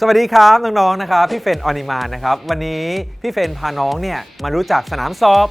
สวัสดีครับน้องๆนะครับพี่เฟนออนิมานนะครับวันนี้พี่เฟนพาน้องเนี่ยมารู้จักสนามสอบ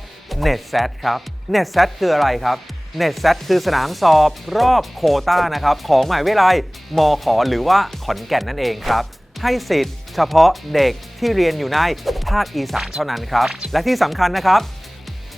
NetSat ครับ NetSat คืออะไรครับ NetSat คือสนามสอบรอบโคต้านะครับของหมหาวิทยาลัยมขหรือว่าขอนแก่นนั่นเองครับ ให้สิทธิ์เฉพาะเด็กที่เรียนอยู่ในภาคอีสานเท่านั้นครับ และที่สำคัญนะครับ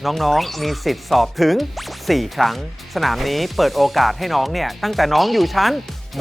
น้องๆมีสิทธิ์สอบถึง 4 ครั้ง สนามนี้เปิดโอกาสให้น้องเนี่ยตั้งแต่น้องอยู่ชั้น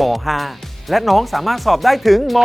ม .5 และน้องสามารถสอบได้ถึงม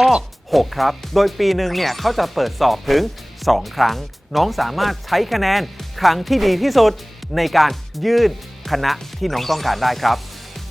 .6 ครับ โดยปีหนึ่งเนี่ยเขาจะเปิดสอบถึง 2 ครั้ง น้องสามารถใช้คะแนนครั้งที่ดีที่สุดในการยื่นคณะที่น้องต้องการได้ครับ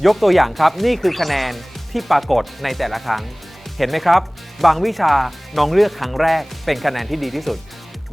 ยกตัวอย่างครับนี่คือคะแนนที่ปรากฏในแต่ละครั้ง เห็นไหมครับ บางวิชาน้องเลือกครั้งแรกเป็นคะแนนที่ดีที่สุด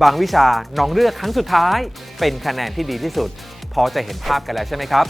บางวิชาน้องเลือกครั้งสุดท้าย เป็นคะแนนที่ดีที่สุด พอจะเห็นภาพกันแล้วใช่ไหมครับ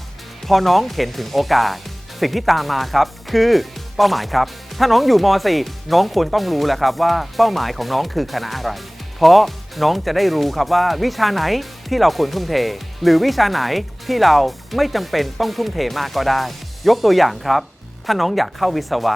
พอน้องเห็นถึงโอกาส สิ่งที่ตามมาครับ คือเป้าหมายครับ ถ้าน้องอยู่ม .4 น้องควรต้องรู้แล้วครับว่าเป้าหมายของน้องคือคณะอะไร เพราะน้องจะได้รู้ครับว่าวิชาไหนที่เราควรทุ่มเท หรือวิชาไหนที่เราไม่จำเป็นต้องทุ่มเทมากก็ได้ ยกตัวอย่างครับ ถ้าน้องอยากเข้าวิศวะ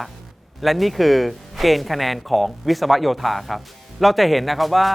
และนี่คือเกณฑ์คะแนนของวิศวโยธาครับ เราจะเห็นนะครับว่า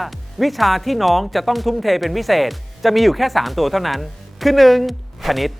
วิชาที่น้องจะต้องทุ่มเทเป็นพิเศษ จะมีอยู่แค่ 3 ตัวเท่านั้น คือ 1. คณิต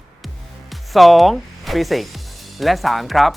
2. ฟิสิกส์และ 3 ครับ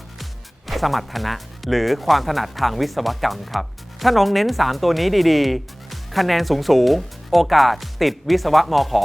สมรรถนะ หรือความถนัดทางวิศวกรรมครับ ถ้าน้องเน้น 3 ตัวนี้ดีๆ คะแนนสูงๆ โอกาสติดวิศวะมขอ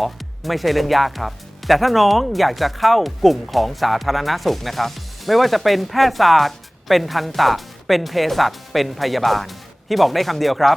ไม่ใช่เรื่องยากครับ แต่ถ้าน้องอยากจะเข้ากลุ่มของสาธารณสุขนะครับ ไม่ว่าจะเป็นแพทยศาสตร์ เป็นทันตะ เป็นเภสัชเป็นพยาบาล ที่บอกได้คำเดียวครับ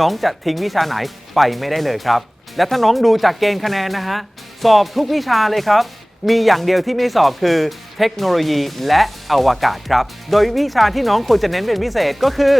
น้องจะทิ้งวิชาไหนไปไม่ได้เลยครับ และถ้าน้องดูจากเกณฑ์คะแนนนะฮะสอบทุกวิชาเลยครับ มีอย่างเดียวที่ไม่สอบคือเทคโนโลยีและอวกาศครับ โดยวิชาที่น้องควรจะเน้นเป็นพิเศษก็คือ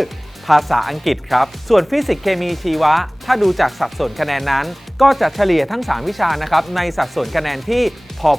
ภาษาอังกฤษครับ ส่วนฟิสิกส์เคมีชีวะ ถ้าดูจากสัดส่วนคะแนนนั้น ก็จะเฉลี่ยทั้ง 3 วิชานะครับในสัดส่วนคะแนนที่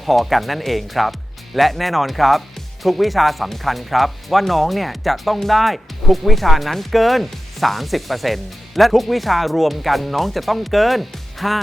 พอๆกันนั่นเองครับ และแน่นอนครับ ทุกวิชาสำคัญครับ ว่าน้องเนี่ยจะต้องได้ทุกวิชานั้นเกิน 30%และทุกวิชารวมกันน้องจะต้องเกิน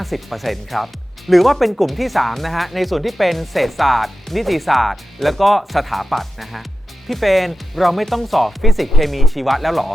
50%ครับ หรือว่าเป็นกลุ่มที่3นะฮะในส่วนที่เป็นเศรษฐศาสตร์ นิติศาสตร์ แล้วก็สถาปัตย์นะฮะพี่เฟรนเราไม่ต้องสอบฟิสิกส์เคมีชีวะแล้วหรอ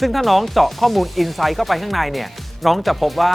ซึ่งถ้าน้องเจาะข้อมูลอินไซต์เข้าไปข้างในเนี่ยน้องจะพบว่า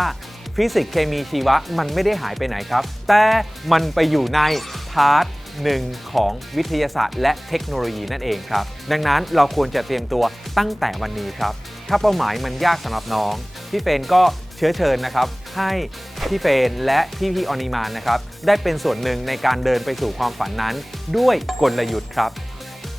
ฟิสิกส์เคมีชีวะมันไม่ได้หายไปไหนครับ แต่มันไปอยู่ในพาร์ทหนึ่งของวิทยาศาสตร์ และเทคโนโลยีนั่นเองครับ ดังนั้นเราควรจะเตรียมตัวตั้งแต่วันนี้ครับ ถ้าเป้าหมายมันยากสำหรับน้อง พี่เฟนก็ เชื้อเชิญนะครับให้พี่เฟนและพี่พี่ออนิมานนะครับได้เป็นส่วนหนึ่งในการเดินไปสู่ความฝันนั้น ด้วยกลยุทธ์ครับ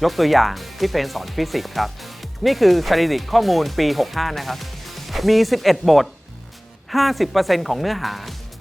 ยกตัวอย่างที่เฟนสอนฟิสิกส์ครับนี่คือสถิติข้อมูลปี 65 นะครับ มี 11 บท 50%ของเนื้อหา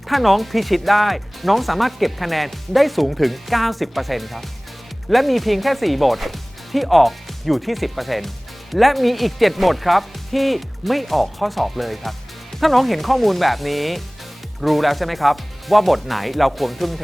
ถ้าน้องพิชิตได้ น้องสามารถเก็บคะแนนได้สูงถึง 90%ครับ และมีเพียงแค่ 4 บทที่ออกอยู่ที่ 10%และมีอีก 7 บทครับที่ไม่ออกข้อสอบเลยครับ ถ้าน้องเห็นข้อมูลแบบนี้ รู้แล้วใช่ไหมครับ ว่าบทไหนเราควรทุ่มเท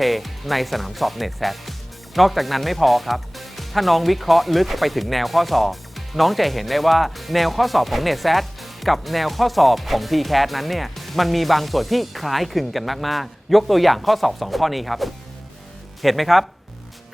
ในสนามสอบเน็ตแซนอกจากนั้นไม่พอครับ ถ้าน้องวิเคราะห์ลึกไปถึงแนวข้อสอบ น้องจะเห็นได้ว่าแนวข้อสอบของ n e t s a t กับแนวข้อสอบของ TCAT นั้นเนี่ยมันมีบางส่วนที่คล้ายคลึงกันมาก ๆ ยกตัวอย่างข้อสอบ 2 ข้อนี้ครับ เห็นไหมครับ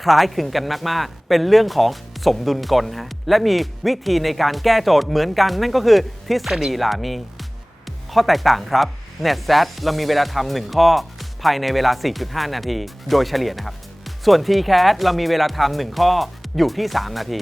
คล้ายคลึงกันมาก ๆ เป็นเรื่องของสมดุลกลฮะและมีวิธีในการแก้โจทย์เหมือนกัน นั่นก็คือทฤษฎีลามี ข้อแตกต่างครับ NetSat เรามีเวลาทำ1ข้อภายในเวลา 4.5 นาที โดยเฉลี่ยนะครับ ส่วน TCAT เรามีเวลาทำ1ข้ออยู่ที่ 3 นาที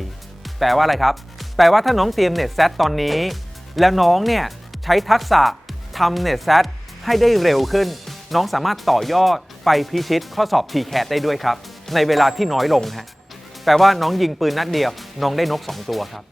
แปลว่าอะไรครับ แปลว่าถ้าน้องเตรียม NetSat ตอนนี้ แล้วน้องเนี่ยใช้ทักษะทำ NetSat ให้ได้เร็วขึ้น น้องสามารถต่อยอดไปพิชิตข้อสอบ TCAT ได้ด้วยครับ ในเวลาที่น้อยลงฮะ แปลว่าน้องยิงปืนนัดเดียว น้องได้นก 2 ตัวครับ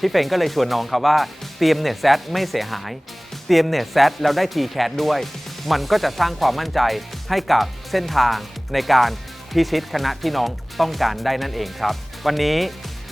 พี่เฟรนก็เลยชวนน้องครับว่าเตรียมเน็ตแซไม่เสียหาย เตรียมเน็ตแซแล้วได้ TCAT ด้วย มันก็จะสร้างความมั่นใจให้กับเส้นทางในการพิชิตคณะที่น้องต้องการได้นั่นเองครับ วันนี้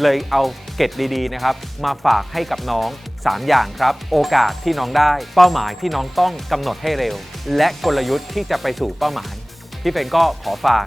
เลยเอาเกร็ดดีๆนะครับ มาฝากให้กับน้อง 3 อย่างครับ โอกาสที่น้องได้ เป้าหมายที่น้องต้องกำหนดให้เร็ว และกลยุทธ์ที่จะไปสู่เป้าหมาย พี่เฟนก็ขอฝาก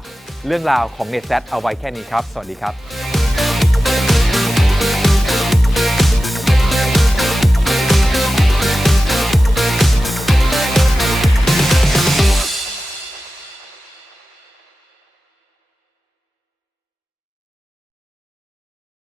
เรื่องราวของ n e t z เอาไว้แค่นี้ครับ สวัสดีครับ